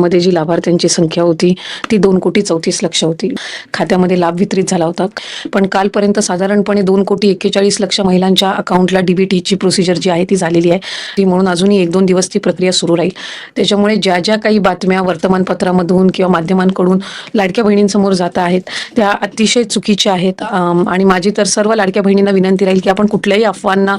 मध्ये जी लाभार्थ्यांची संख्या होती ती दोन कोटी चौतीस लक्ष होती. खात्यामध्ये लाभ वितरित झाला होता. पण कालपर्यंत साधारणपणे दोन कोटी एक्केचाळीस लक्ष महिलांच्या अकाउंटला डीबीटीची प्रोसिजर जी आहे ती झालेली आहे. ती म्हणून अजूनही एक दोन दिवस ती प्रक्रिया सुरू राहील. त्याच्यामुळे ज्या ज्या काही बातम्या वर्तमानपत्रामधून किंवा माध्यमांकडून लाडक्या बहिणींसमोर जात आहेत त्या अतिशय चुकीच्या आहेत. आणि माझी तर सर्व लाडक्या बहिणींना विनंती राहील की आपण कुठल्याही अफवांना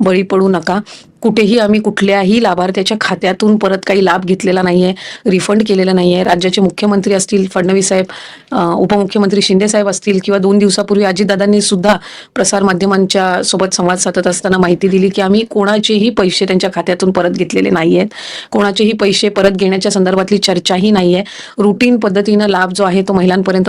बळी पडू नका. कुठेही आम्ही कुठल्याही लाभार्थ्याच्या खात्यातून परत काही लाभ घेतलेला नाही आहे रिफंड केलेला नाही आहे राज्याचे मुख्यमंत्री असतील फडणवीस साहेब उपमुख्यमंत्री शिंदे साहेब असतील किंवा दोन दिवसापूर्वी अजितदादांनी सुद्धा प्रसारमाध्यमांच्या सोबत संवाद साधत असताना माहिती दिली की आम्ही कोणाचेही पैसे त्यांच्या खात्यातून परत घेतलेले नाही आहेत कोणाचेही पैसे परत घेण्याच्या संदर्भातली चर्चाही नाही आहे रुटीन पद्धतीनं लाभ जो आहे तो महिलांपर्यंत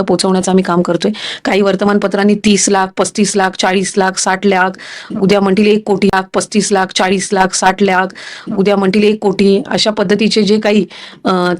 पोहोचवण्याचं आम्ही काम करतोय. काही वर्तमानपत्रांनी तीस लाख पस्तीस लाख चाळीस लाख साठ लाख उद्या म्हणतील एक कोटी लाख पस्तीस लाख चाळीस लाख साठ लाख उद्या म्हणतील एक कोटी अशा पद्धतीचे जे काही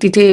तिथे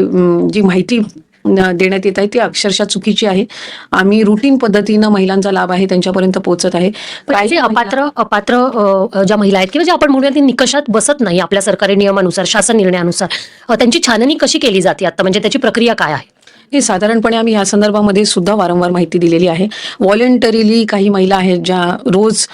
जी माहिती देण्यात येत आहे ती अक्षरशः चुकीची आहे. आम्ही रुटीन पद्धतीनं महिलांचा लाभ आहे त्यांच्यापर्यंत पोहोचत आहे. काही अपात्र अपात्र ज्या महिला आहेत किंवा ज्या आपण म्हणूया ती निकषात बसत नाही आपल्या सरकारी नियमानुसार शासन निर्णयानुसार. त्यांची छाननी कशी केली जाते आता? म्हणजे त्याची प्रक्रिया काय आहे? हे साधारणपणे आम्ही या संदर्भामध्ये सुद्धा वारंवार माहिती दिलेली आहे. व्हॉलेंटरीली काही महिला आहेत ज्या रोज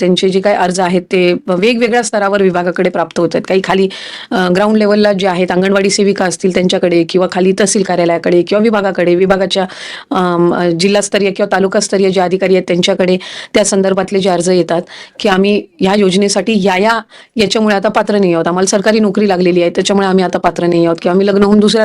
त्यांचे जे काही अर्ज आहेत ते वेगवेगळ्या स्तरावर विभागाकडे प्राप्त होत आहेत. काही खाली ग्राउंड लेवलला जे आहेत अंगणवाडी सेविका असतील त्यांच्याकडे किंवा खाली तहसील कार्यालयाकडे किंवा विभागाकडे विभागाच्या जिल्हास्तरीय किंवा तालुकास्तरीय जे अधिकारी आहेत त्यांच्याकडे त्या संदर्भातले जे अर्ज येतात की आम्ही ह्या योजनेसाठी या या याच्यामुळे आता पात्र नाही आहोत. आम्हाला सरकारी नोकरी लागलेली आहे त्याच्यामुळे आम्ही आता पात्र नाही आहोत. किंवा आम्ही लग्न होऊन दुसऱ्या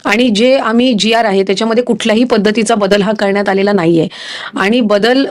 आणि जे आम्ही जी आर आहे त्याच्यामध्ये कुठल्याही पद्धतीचा बदल हा करण्यात आलेला नाहीये. आणि बदल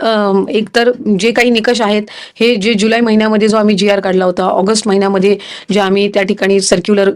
एकतर जे काही निकष आहेत हे जे जुलै महिन्यामध्ये जो आम्ही जी आर काढला होता ऑगस्ट महिन्यामध्ये जे आम्ही त्या ठिकाणी सर्क्युलर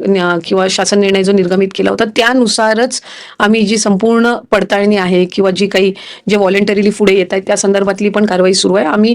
किंवा शासन निर्णय जो निर्गमित केला होता त्यानुसारच आम्ही जी संपूर्ण पडताळणी आहे किंवा जी काही जे व्हॉलेंटरीली पुढे येत आहेत त्या संदर्भातली पण कारवाई सुरू आहे. आम्ही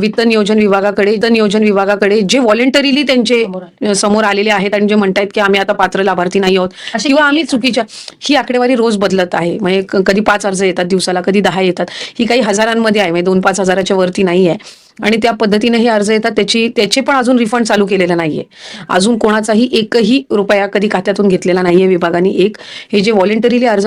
वित्त नियोजन विभागाकडे वित्त नियोजन विभागाकडे जे व्हॉलेंटरीली त्यांचे समोर आलेले आहेत आणि जे म्हणतायत की आम्ही आता पात्र लाभार्थी नाही आहोत किंवा आम्ही चुकीच्या ही आकडेवारी रोज बदलत आहे. म्हणजे कधी पाच अर्ज येतात दिवसाला कधी दहा येतात. ही काही हजारांमध्ये आहे. म्हणजे दोन पाच हजाराच्या वरती नाही आहे. आणि त्या पद्धतीने हे अर्ज येतात त्याची त्याचे पण अजून रिफंड चालू केलेलं नाहीये. अजून कोणाचाही एकही रुपया कधी खात्यातून घेतलेला नाहीये विभागाने. एक हे जे व्हॉलेंटरीली अर्ज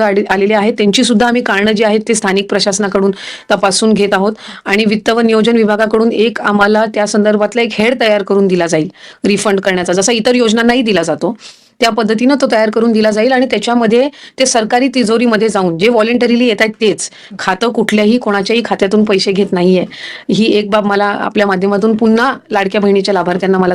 आलेले आहेत त्यांची सुद्धा आम्ही कारणं जी आहेत ते स्थानिक प्रशासनाकडून तपासून घेत आहोत. आणि वित्त व नियोजन विभागाकडून एक आम्हाला त्या संदर्भातला एक हेड तयार करून दिला जाईल रिफंड करण्याचा. जसा इतर योजनांनाही दिला जातो त्या पद्धतीनं तो तयार करून दिला जाईल आणि त्याच्यामध्ये ते सरकारी तिजोरीमध्ये जाऊन जे व्हॉलेंटरीली येत आहेत तेच. खातं कुठल्याही कोणाच्याही खात्यातून पैसे घेत नाहीये. ही एक बाब मला आपल्या माध्यमातून पुन्हा लाडक्या बहिणीच्या लाभार्थ्यांना मला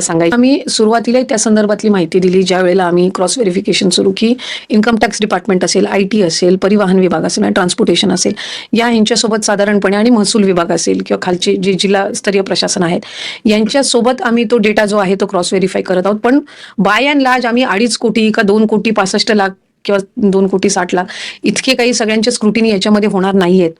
सांगायचं. आम्ही सुरुवातीला त्या संदर्भातली माहिती दिली ज्या वेळेला आम्ही क्रॉस व्हेरिफिकेशन सुरू की इन्कम टॅक्स डिपार्टमेंट असेल आय टी असेल परिवहन विभाग असेल आणि ट्रान्सपोर्टेशन असेल या यांच्यासोबत साधारणपणे आणि महसूल विभाग असेल किंवा खालचे जे जिल्हास्तरीय प्रशासन आहेत यांच्यासोबत आम्ही तो डेटा जो आहे तो क्रॉस व्हेरीफाय करत आहोत. पण बाय अँड लार्ज आम्ही अडीच कोटी का दोन कोटी पासष्ट लाख किंवा दोन कोटी साठ लाख इतके काही सगळ्यांचे स्क्रुटिनी याच्यामध्ये होणार नाहीयेत.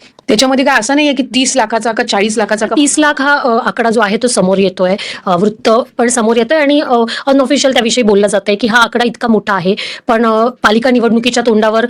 त्याच्यामध्ये काय असं नाहीये की तीस लाखाचा का चाळीस लाखाचा का तीस लाख हा आकडा जो आहे तो समोर येतोय. वृत्त पण समोर येतोय आणि अनऑफिशियल त्याविषयी बोललं जातंय की हा आकडा इतका मोठा आहे. पण पालिका निवडणुकीच्या तोंडावर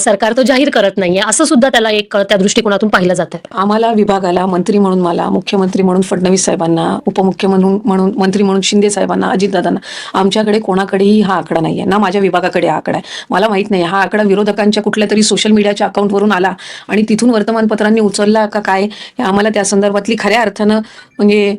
सरकार तो जाहीर करत नाहीये. असं सुद्धा त्याला एक त्या दृष्टिकोनातून पाहिलं जातं आम्हाला विभागाला मंत्री म्हणून मला मुख्यमंत्री म्हणून फडणवीस साहेबांना उपमुख्यमंत्री म्हणून म्हणून मंत्री म्हणून शिंदे साहेबांना अजितदादांना आमच्याकडे कोणाकडेही हा आकडा नाहीये. ना माझ्या विभागाकडे हा आकडा आहे. मला माहीत नाही. हा आकडा विरोधकांच्या कुठल्या तरी सोशल मीडियाच्या अकाउंटवरून आला आणि तिथून वर्तमानपत्रांनी उचलला का काय हे आम्हाला त्या संदर्भातली खऱ्या अर्थानं म्हणजे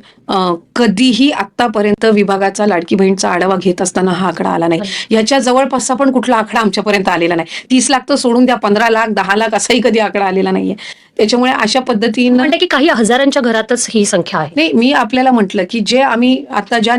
कधीही आतापर्यंत विभागाचा लाडकी बहीणचा आढावा घेत असताना हा आकडा आला नाही. याच्या जवळपासचा पण कुठला आकडा आमच्यापर्यंत आलेला नाही. तीस लाख तर सोडून द्या पंधरा लाख दहा लाख असाही कधी आकडा आलेला नाहीये. त्याच्यामुळे अशा पद्धतीनं म्हणते की काही हजारांच्या घरातच ही संख्या आहे. नाही मी आपल्याला म्हटलं की जे आम्ही आता ज्या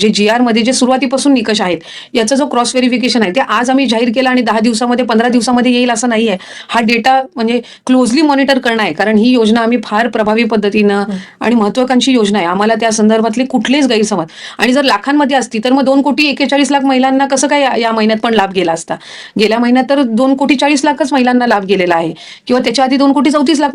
जे जी आरमध्ये जे सुरुवातीपासून निकष आहेत याचा जो क्रॉस व्हेरिफिकेशन आहे ते आज आम्ही जाहीर केला आणि दहा दिवसामध्ये पंधरा दिवसामध्ये येईल असं नाही आहे. हा डेटा म्हणजे क्लोजली मॉनिटर करणं आहे कारण ही योजना आम्ही फार प्रभावी पद्धतीनं आणि महत्वाकांक्षी योजना आहे. आम्हाला त्या संदर्भातले कुठलेच गैरसमज आणि जर लाखांमध्ये असती तर मग दोन कोटी एकेचाळीस लाख महिलांना कसं काय या- या महिन्यात पण लाभ गेला असता? गेल्या महिन्यात तर दोन कोटी चाळीस लाखच महिलांना लाभ गेलेला आहे. किंवा त्याच्या आधी दोन कोटी चौतीस पंचवीस लाख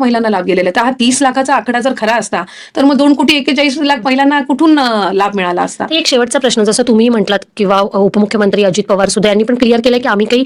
महिलांना लाभ गेलेला आहे. तर हा तीस लाखाचा आकडा जर खरा असता तर मग दोन कोटी एक्केचाळीस लाख महिलांना कुठून लाभ मिळाला असता? ते एक शेवटचा प्रश्न जसं तुम्ही म्हटलात किंवा उपमुख्यमंत्री अजित पवार सुद्धा यांनी पण क्लिअर केलं की आम्ही काही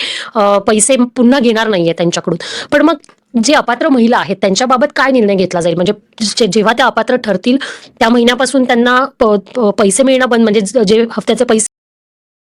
पैसे पुन्हा घेणार नाहीये त्यांच्याकडून. पण मग जे अपात्र महिला आहेत त्यांच्याबाबत काय निर्णय घेतला जाईल? म्हणजे जे- जेव्हा त्या अपात्र ठरतील त्या महिन्यापासून त्यांना पैसे मिळणं बंद म्हणजे ज- जे हफ्त्याचे पैसे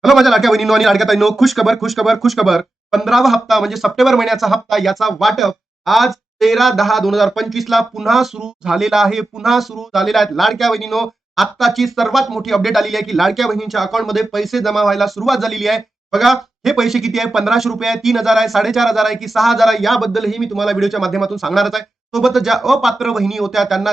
हॅलो माझ्या लाडक्या बहिणींनो आणि लाडक्या ताईंनो खुश खबर खुश खबर खुश खबर पंधरावा हप्ता म्हणजे सप्टेंबर महिन्याचा हप्ता याचा वाटप आज तेरा दहा दोन हजार पंचवीस ला पुन्हा सुरू झालेला आहे पुन्हा सुरू झालेला आहे. लाडक्या बहिणीनो आत्ताची सर्वात मोठी अपडेट आलेली आहे की लाडक्या बहिणींच्या अकाउंटमध्ये पैसे जमा व्हायला सुरुवात झालेली आहे. बघा हे पैसे किती आहे? पंधराशे रुपये आहे तीन हजार आहे साडेचार हजार आहे की सहा हजार आहे? याबद्दलही मी तुम्हाला व्हिडिओच्या माध्यमातून सांगणारच आहे. सोबत ज्या अपात्र बहिणी होत्या त्यांना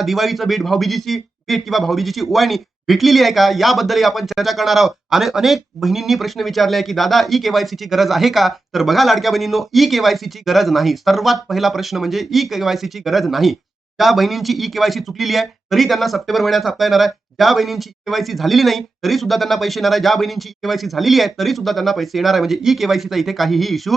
दिवाळीचं भेट भाऊबीजीची भेट किंवा भाऊबीजीची ओवाळणी भेटलेली आहे का? याबद्दलही आपण चर्चा करणार आहोत. आणि अनेक बहिणींनी प्रश्न विचारले आहे की दादा ई केवायसीची गरज आहे का? तर बघा लाडक्या बहिणींनो ई केवायसीची गरज नाही. सर्वात पहिला प्रश्न म्हणजे ई केवायसीची गरज नाही. ज्या बहिणींची ई केवायसी चुकलेली आहे तरी त्यांना सप्टेंबर महिन्यात हप्ता येणार आहे. ज्या बहिणींची केवायसी झालेली नाही तरी सुद्धा त्यांना पैसे येणार आहे. ज्या बहिणींची केवायसी झालेली आहे तरी सुद्धा त्यांना पैसे येणार आहे. म्हणजे ई केवायसीचा इथे काहीही इश्यू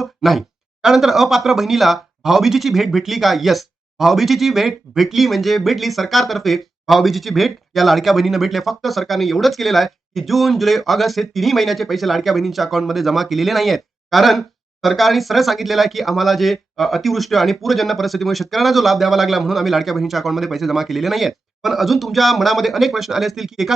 नाही. त्यानंतर अपात्र बहिणीला भाऊबीजीची भेट भेटली का? यस भाऊबीजीची भेट भेटली म्हणजे भेटली सरकारतर्फे. भाऊबीजीची भेट या लाडक्या बहिणीनं भेटले. फक्त सरकारने एवढंच केलेलं आहे की जून जुलै ऑगस्ट हे तिन्ही महिन्याचे पैसे लाडक्या बहिणींच्या अकाउंटमध्ये जमा केलेले नाही आहेत कारण सरकारने सरळ सांगितलेलं आहे की आम्हाला जे अतिवृष्टी आणि पूरजन्य परिस्थितीमुळे शेतकऱ्यांना जो लाभ द्यावा लागला म्हणून आम्ही लाडक्या बहिणीच्या अकाउंटमध्ये पैसे जमा केलेले नाही आहेत पण अजून तुमच्या मनामध्ये अनेक प्रश्न आले असतील की एका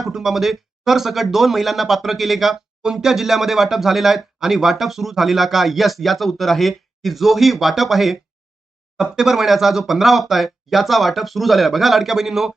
कुटुंबामध्ये सरसकट दोन महिलांना पात्र केले का? कोणत्या जिल्ह्यामध्ये वाटप झालेलं आहे आणि वाटप सुरू झालेला का? यस याचं उत्तर आहे की जोही वाटप आहे सप्टेंबर महिन्याचा जो पंधरा हप्ता आहे याचा वाटप सुरू झालेला आहे. बघा लाडक्या बहिणींनो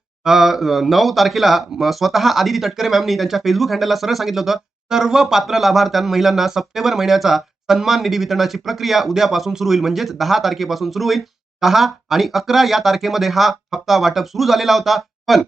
नऊ तारखेला स्वतः आदिती तटकरे मॅमनी त्यांच्या फेसबुक हँडलला सरळ सांगितलं होतं सर्व पात्र लाभार्थ्यां महिलांना सप्टेंबर महिन्याचा सन्मान निधी वितरणाची प्रक्रिया उद्यापासून सुरू होईल म्हणजेच दहा तारखेपासून सुरू होईल. दहा आणि अकरा या तारखेमध्ये हा हप्ता वाटप सुरू झालेला होता. पण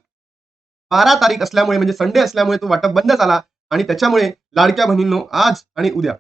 बारा तारीख असल्यामुळे म्हणजे संडे असल्यामुळे तो वाटप बंद झाला आणि त्याच्यामुळे लाडक्या बहिणींनो आज आणि उद्या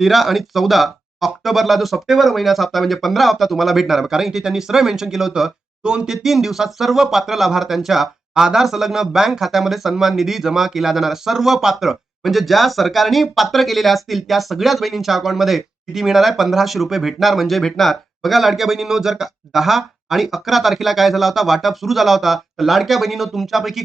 तेरा आणि चौदा ऑक्टोबरला जो सप्टेंबर महिन्याचा हप्ता म्हणजे पंधरा हप्ता तुम्हाला भेटणार कारण इथे त्यांनी सरळ मेन्शन केलं होतं दोन ते तीन दिवसात सर्व पात्र लाभार्थ्यांच्या आधार संलग्न बँक खात्यामध्ये सन्मान निधी जमा केला जाणार. सर्व पात्र म्हणजे ज्या सरकारने पात्र केलेल्या असतील त्या सगळ्याच बहिणींच्या अकाउंटमध्ये किती मिळणार आहे? पंधराशे रुपये भेटणार म्हणजे भेटणार. बघा लाडक्या बहिणींनो जर दहा आणि अकरा तारखेला काय झाला होता? वाटप सुरू झाला होता. तर लाडक्या बहिणींनो तुमच्यापैकी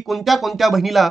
कोणत्या कोणत्या बहिणीला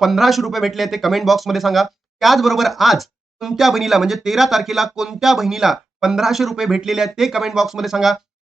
पंधराशे रुपये भेटले ते कमेंट बॉक्समध्ये सांगा. त्याचबरोबर आज कोणत्या बहिणीला म्हणजे तेरा तारखेला कोणत्या बहिणीला पंधराशे रुपये भेटलेले आहेत ते कमेंट बॉक्समध्ये सांगा.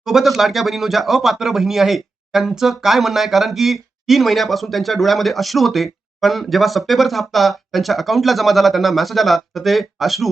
सोबतच लाडक्या बहिणीनो ज्या अपात्र बहिणी आहे त्यांचं काय म्हणणं आहे? कारण की तीन महिन्यापासून त्यांच्या डोळ्यामध्ये अश्रू होते. पण जेव्हा सप्टेंबरचा हप्ता त्यांच्या अकाउंटला जमा झाला त्यांना मेसेज आला तर ते अश्रू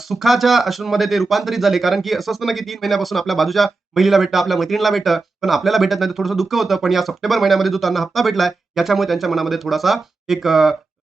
सुखाच्या अश्रूंमध्ये ते रूपांतरित झाले. कारण की असं असतं ना की तीन महिन्यापासून आपल्या बाजूच्या महिलेला भेटतं आपल्या मैत्रिणीला भेटतं पण आपल्याला भेटत नाही तर थोडंसं दुःख होतं. पण या सप्टेंबर महिन्यामध्ये जो त्यांना हप्ता भेटलाय याच्यामुळे त्यांच्या मनामध्ये थोडासा एक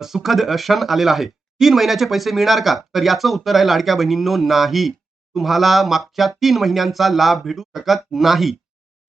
सुखद क्षण आलेला आहे. तीन महिन्याचे पैसे मिळणार का? तर याचं उत्तर आहे लाडक्या बहिणींनो नाही. तुम्हाला मागच्या तीन महिन्यांचा लाभ भेटू शकत नाही.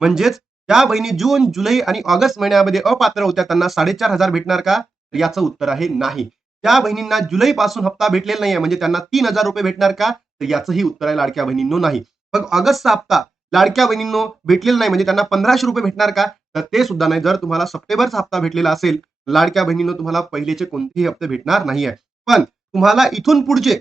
म्हणजेच ज्या बहिणी जून जुलै आणि ऑगस्ट महिन्यामध्ये अपात्र होत्या त्यांना साडेचार हजार भेटणार का? तर याचं उत्तर आहे नाही. ज्या बहिणींना जुलै पासून हप्ता भेटलेला नाही म्हणजे त्यांना तीन हजार रुपये भेटणार का? तर याचंही उत्तर आहे लाडक्या बहिणींनो नाही. मग ऑगस्टचा हप्ता लाडक्या बहिणींनो भेटलेला नाही म्हणजे त्यांना पंधराशे रुपये भेटणार का? तर ते सुद्धा नाही. जर तुम्हाला सप्टेंबरचा हप्ता भेटलेला असेल लाडक्या बहिणींनो तुम्हाला पहिलेचे कोणतेही हप्ते भेटणार नाही आहे पण तुम्हाला इथून पुढचे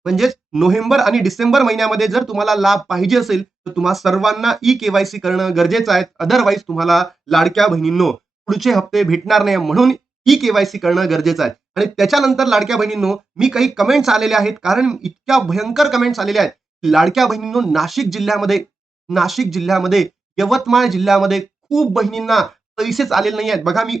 म्हणजेच नोव्हेंबर आणि डिसेंबर महिन्यामध्ये जर तुम्हाला लाभ पाहिजे असेल तर तुम्हा सर्वांना ई केवायसी करणं गरजेचं आहे. अदरवाईज तुम्हाला लाडक्या बहिणींनो पुढचे हप्ते भेटणार नाही म्हणून ई केवायसी करणं गरजेचं आहे. आणि त्याच्यानंतर लाडक्या बहिणींनो मी काही कमेंट्स आलेले आहेत कारण इतक्या भयंकर कमेंट्स आलेल्या आहेत. लाडक्या बहिणींनो नाशिक जिल्ह्यामध्ये नाशिक जिल्ह्यामध्ये यवतमाळ जिल्ह्यामध्ये खूप बहिणींना पैसेच आलेले नाही आहेत बघा मी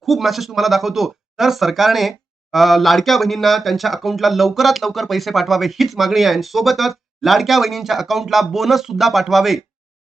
खूप मॅसेज तुम्हाला दाखवतो. तर सरकारने लाडक्या बहिणींना त्यांच्या अकाउंटला लवकरात लवकर पैसे पाठवावे हीच मागणी आहे. आणि सोबतच लाडक्या बहिणींच्या अकाउंटला बोनस सुद्धा पाठवावे.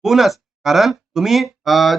बोनस कारण तुम्ही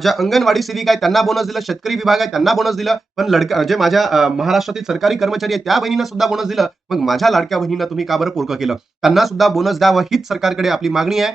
ज्या अंगणवाडी सेविका आहे त्यांना बोनस दिलं शेतकरी विभाग आहे त्यांना बोनस दिलं पण लडक्या जे माझ्या महाराष्ट्रातील सरकारी कर्मचारी आहेत त्या बहिणींना सुद्धा बोनस दिलं मग माझ्या लाडक्या बहिणींना तुम्ही का बरं पोरकं केलं? त्यांना सुद्धा बोनस द्यावं हीच सरकारकडे आपली मागणी आहे.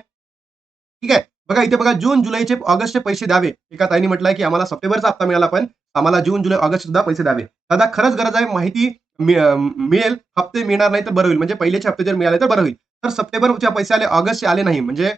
ठीक आहे? बघा इथे बघा जून जुलैचे ऑगस्टचे पैसे द्यावे. एका ताईने म्हटलंय की आम्हाला सप्टेंबरचा हप्ता मिळाला पण आम्हाला जून जुलै ऑगस्ट सुद्धा पैसे द्यावे. दादा खरंच गरज आहे माहिती मिळेल हप्ते मिळणार नाही तर बरं होईल. म्हणजे पहिलेचे हप्ते जर मिळाले तर बरं होईल. तर सप्टेंबरचे पैसे आले ऑगस्टचे आले नाही. म्हणजे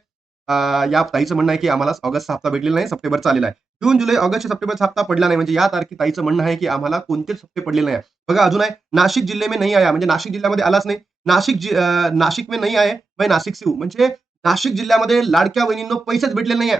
या ताईचं म्हणणं आहे की आम्हाला ऑगस्टचा हप्ता भेटलेला नाही सप्टेंबरचा आलेला आहे. जून जुलै ऑगस्ट सप्टेंबरचा हप्ता पडला नाही. म्हणजे या तारखे ताईचं म्हणणं आहे की आम्हाला कोणतेच हप्ते पडलेले नाही. बघा अजून आहे नाशिक जिल्हे मे नाही आया. म्हणजे नाशिक जिल्ह्यामध्ये आलाच नाही. नाशिक नाशिक मे नाही आहे. मैं नाशिक से म्हणजे नाशिक जिल्ह्यामध्ये लाडक्या बहिणींनो पैसेच भेटले नाही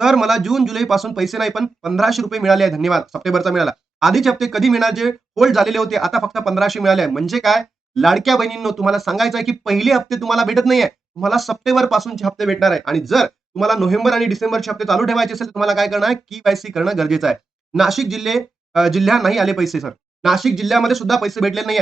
तर मला जून जुलै पासून पैसे नाही पण पंधराशे रुपये मिळाले आहे धन्यवाद. सप्टेंबरचा मिळाला. आधीचे हप्ते कधी मिळणार जे होल्ड झालेले होते आता फक्त पंधराशे मिळाले आहे म्हणजे काय? लाडक्या बहिणींनो तुम्हाला सांगायचं आहे की पहिले हप्ते तुम्हाला भेटत नाहीये. तुम्हाला सप्टेंबर पासूनचे हप्ते भेटणार आहे आणि जर तुम्हाला नोव्हेंबर आणि डिसेंबरचे हप्ते चालू ठेवायचे असेल तर तुम्हाला काय करणं आहे की करणं गरजेचं आहे. नाशिक जिल्हे जिल्ह्या जिल्ह्यात नाही आले पैसे सर. नाशिक जिल्ह्यामध्ये सुद्धा पैसे भेटले नाही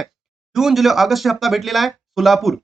जून जुलै ऑगस्टचे हप्ता भेटलेला आहे सोलापूर.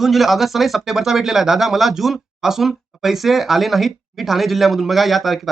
जून जुलै ऑगस्ट नाही सप्टेंबरचा भेटलेला आहे दादा मला जून पासून पैसे आले नाहीत मी ठाणे जिल्ह्यामधून. बघा या तारखे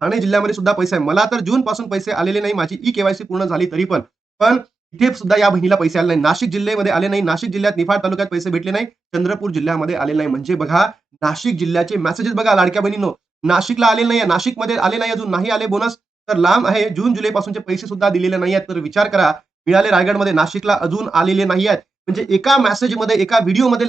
ठाणे जिल्ह्यामध्ये सुद्धा पैसे आहे. मला तर जून पासून पैसे आलेले नाही. माझी ई केवायसी पूर्ण झाली तरी पण. पण इथे सुद्धा या बहिणीला पैसे आले नाही. नाशिक जिल्ह्यामध्ये आले नाही. नाशिक जिल्ह्यात निफाड तालुक्यात पैसे भेटले नाही. चंद्रपूर जिल्ह्यामध्ये आले नाही. म्हणजे बघा नाशिक जिल्ह्याचे मेसेजेस बघा लाडक्या बहिणीनो. नाशिकला आले नाही नाशिकमध्ये आले नाही अजून. नाही आले बोनस तर लांब आहे. जून जुलै पासूनचे पैसे सुद्धा दिलेले नाही आहेत तर विचार करा. मिळाले रायगडमध्ये. नाशिकला अजून आलेले नाही आहेत म्हणजे एका मेसेजमध्ये एका व्हिडिओमध्ये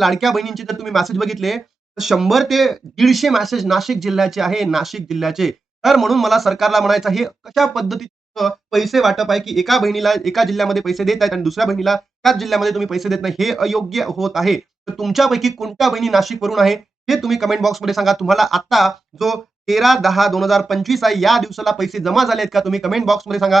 लाडक्या बहिणींचे जर तुम्ही मेसेज बघितले तर शंभर ते दीडशे मेसेज नाशिक जिल्ह्याचे आहे नाशिक जिल्ह्याचे. तर म्हणून मला सरकारला म्हणायचं हे कशा पद्धतीचं पैसे वाटप आहे की एका बहिणीला एका जिल्ह्यामध्ये पैसे देत आहेत आणि दुसऱ्या बहिणीला त्याच जिल्ह्यामध्ये तुम्ही पैसे देत नाही हे अयोग्य होत आहे. तर तुमच्यापैकी कोणत्या बहिणी नाशिकवरून आहे हे तुम्ही कमेंट बॉक्समध्ये सांगा. तुम्हाला आता जो तेरा दहा दोन हजार पंचवीस आहे या दिवसाला पैसे जमा झाले आहेत का? तुम्ही कमेंट बॉक्समध्ये सांगा.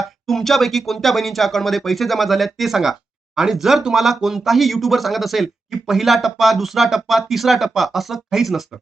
तुमच्यापैकी कोणत्या बहिणींच्या अकाउंटमध्ये पैसे जमा झाले आहेत ते सांगा. आणि जर तुम्हाला कोणताही युट्यूबर सांगत असेल की पहिला टप्पा दुसरा टप्पा तिसरा टप्पा असं काहीच नसतं.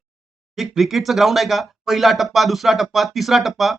एक क्रिकेटचं ग्राउंड आहे का? पहिला टप्पा दुसरा टप्पा तिसरा टप्पा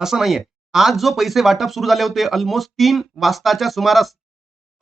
असं नाहीये. आज जो पैसे वाटप सुरू झाले होते ऑलमोस्ट तीन वाजताच्या सुमारास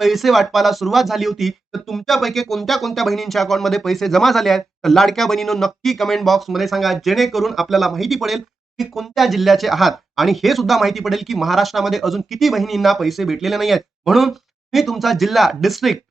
पैसे वाटपाला सुरुवात झाली होती तर तुमच्यापैकी कोणत्या कोणत्या बहिणींच्या अकाउंटमध्ये पैसे जमा झाले आहेत? तर लाडक्या बहिणीनं नक्की कमेंट बॉक्समध्ये सांगा जेणेकरून आपल्याला माहिती पडेल की कोणत्या जिल्ह्याचे आहात. आणि हे सुद्धा माहिती पडेल की महाराष्ट्रामध्ये अजून किती बहिणींना पैसे भेटलेले नाही आहेत म्हणून मी तुमचा जिल्हा डिस्ट्रिक्ट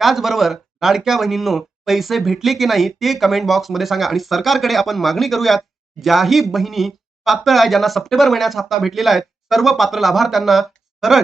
त्याचबरोबर लाडक्या बहिणींनो पैसे भेटले की नाही ते कमेंट बॉक्समध्ये सांगा आणि सरकारकडे आपण मागणी करूयात ज्याही बहिणी पात्र आहे ज्यांना सप्टेंबर महिन्याचा हप्ता भेटलेला आहे सर्व पात्र लाभार्थ्यांना सरळ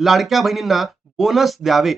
लाडक्या बहिणींना बोनस द्यावे.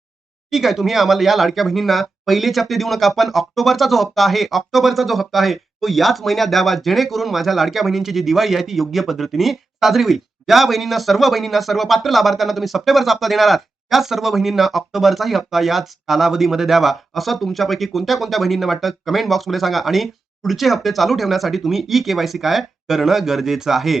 ठीक आहे तुम्ही आम्हाला या लाडक्या बहिणींना पहिलेचे हप्ते देऊ नका पण ऑक्टोबरचा जो हप्ता आहे ऑक्टोबरचा जो हप्ता आहे तो याच महिन्यात द्यावा जेणेकरून माझ्या लाडक्या बहिणींची जी दिवाळी आहे ती योग्य पद्धतीने साजरी होईल. ज्या बहिणींना सर्व बहिणींना सर्व पात्र लाभार्थ्यांना तुम्ही सप्टेंबरचा हप्ता देणार आहात त्या सर्व बहिणींना ऑक्टोबरचाही हप्ता याच कालावधीमध्ये द्यावा. असं तुमच्यापैकी कोणत्या कोणत्या बहिणींना वाटतं? कमेंट बॉक्समध्ये सांगा आणि पुढचे हप्ते चालू ठेवण्यासाठी तुम्ही ई केवायसी काय करणं गरजेचं आहे.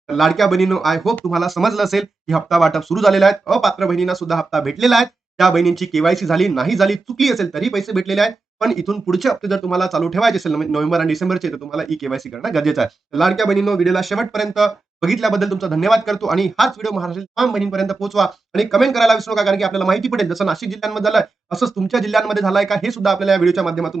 लाडक्या बहिणींनो आय होप तुम्हाला समजलं असेल की हप्ता वाटप सुरू झालेला आहे. अपात्र बहिणींना सुद्धा हप्ता भेटलेला आहे. त्या बहिणींची केवायसी झाली नाही झाली चुकली असेल तरी पैसे भेटलेले आहेत. पण इथून पुढचे हप्ते जर तुम्हाला चालू ठेवायचे असेल नोव्हेंबर आणि डिसेंबरचे तर तुम्हाला ई केवायसी करणं गरजेचं आहे. लाडक्या बहिणींनो व्हिडिओला शेवटपर्यंत बघितल्याबद्दल तुमचा धन्यवाद करतो आणि हाच व्हिडिओ महाराष्ट्रातील तमाम बहिणींपर्यंत पोहोचवा आणि कमेंट करायला विसरू नका कारण की आपल्याला माहिती पडेल जसं नाशिक जिल्ह्यांमध्ये झालं असंच तुमच्या जिल्ह्यांमध्ये झालंय का हे सुद्धा आपल्याला या व्हिडिओच्या माध्यमातून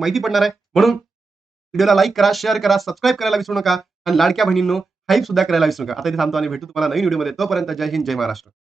माहिती पडणार आहे. म्हणून व्हिडिओला लाईक करा शेअर करा सबस्क्राईब करायला विसरू नका आणि लाडक्या बहिणींनो हाईप सुद्धा करायला विसरू नका. आता थांबतो आणि भेटू तुम्हाला नवीन व्हिडिओमध्ये. तोपर्यंत जय हिंद जय महाराष्ट्र.